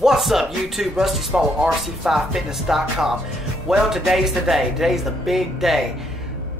What's up YouTube? Rusty Spaugh with RC5Fitness.com. Well, today's the day. Today's the big day.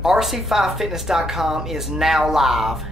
RC5Fitness.com is now live,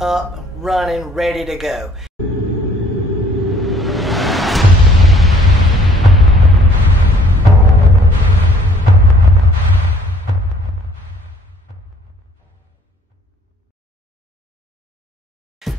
up, running, ready to go.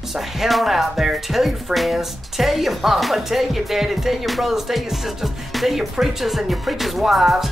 So head on out there, tell your friends, tell your mama, tell your daddy, tell your brothers, tell your sisters, tell your preachers and your preachers' wives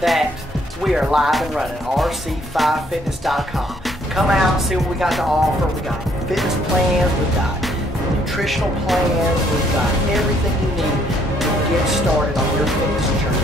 that we are live and running, rc5fitness.com. Come out and see what we got to offer. We got fitness plans, we got nutritional plans, we've got everything you need to get started on your fitness journey.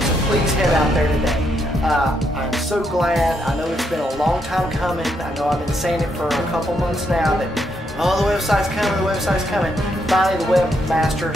So please head out there today. Uh, I'm so glad. I know it's been a long time coming. I know I've been saying it for a couple months now that Oh, the website's coming, the website's coming. Finally, the webmaster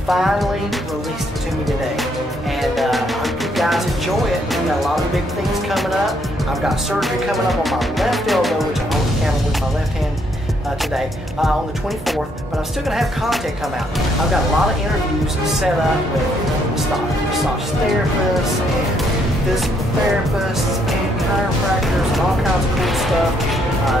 finally released it to me today. And uh, I hope you guys enjoy it. We got a lot of big things coming up. I've got surgery coming up on my left elbow, which I'm the camera with my left hand uh, today uh, on the 24th, but I'm still going to have content come out. I've got a lot of interviews set up with massage, therapists and physical therapists and chiropractors and all kinds of cool stuff uh,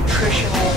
nutritional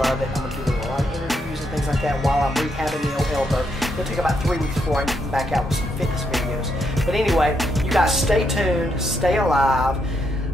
love it. I'm going to do a lot of interviews and things like that while I'm rehabbing the old elbow. It'll take about three weeks before I can come back out with some fitness videos. But anyway, you guys stay tuned, stay alive.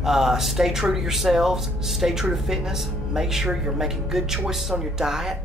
Uh, stay true to yourselves, stay true to fitness. Make sure you're making good choices on your diet.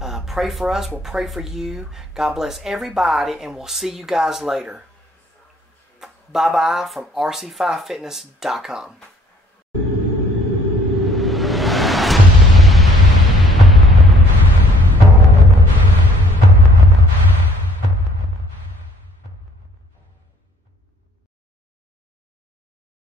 Uh, pray for us, we'll pray for you. God bless everybody, and we'll see you guys later. Bye bye from RC5Fitness.com.